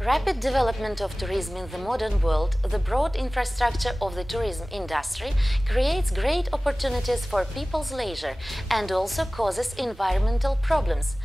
Rapid development of tourism in the modern world, the broad infrastructure of the tourism industry creates great opportunities for people's leisure and also causes environmental problems.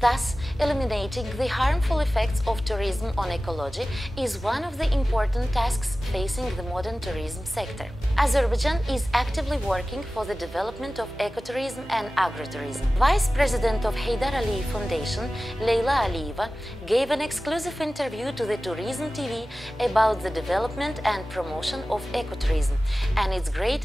Thus, eliminating the harmful effects of tourism on ecology is one of the important tasks facing the modern tourism sector. Azerbaijan is actively working for the development of ecotourism and agrotourism. Vice President of Heydar Aliyev Foundation, Leyla Aliyeva, gave an exclusive interview to the Tourism TV about the development and promotion of ecotourism and its great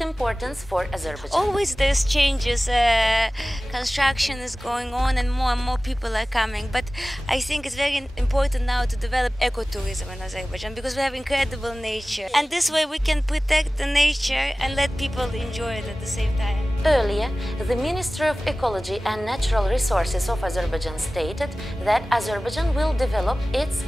importance for Azerbaijan. Always there's changes, uh, construction is going on and more and more people are coming. But I think it's very important now to develop ecotourism in Azerbaijan because we have incredible nature. And this way we can protect the nature and let people enjoy it at the same time. Earlier, the Ministry of Ecology and Natural Resources of Azerbaijan stated that Azerbaijan will develop its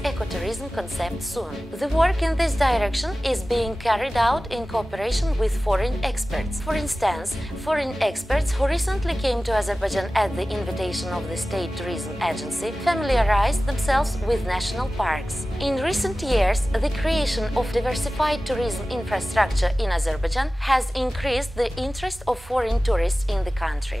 ecotourism concept soon. The work in this direction is being carried out in cooperation with foreign experts. For instance, foreign experts who recently came to Azerbaijan at the invitation of the State Tourism Agency familiarized themselves with national parks. In recent years, the creation of diversified tourism infrastructure in Azerbaijan has increased the interest of foreign tourists in the country.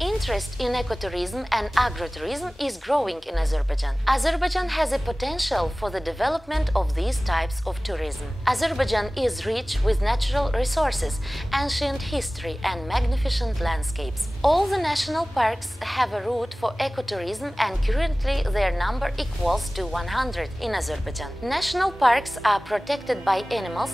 Interest in ecotourism and agrotourism is growing in Azerbaijan. Azerbaijan has a potential for the development of these types of tourism. Azerbaijan is rich with natural resources, ancient history and magnificent landscapes. All the national parks have a route for ecotourism and currently their number equals to 100 in Azerbaijan. National parks are protected by animals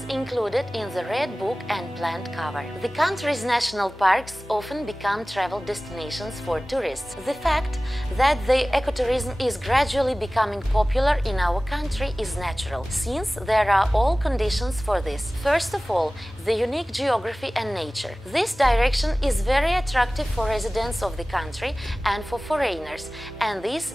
included in the Red Book and plant cover. The country's national parks often become travel destinations for tourists. The fact that the ecotourism is gradually becoming popular in our country is natural, since there are all conditions for this. First of all, the unique geography and nature. This direction is very attractive for residents of the country and for foreigners, and this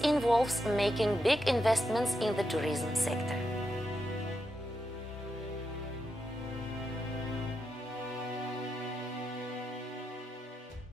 involves making big investments in the tourism sector.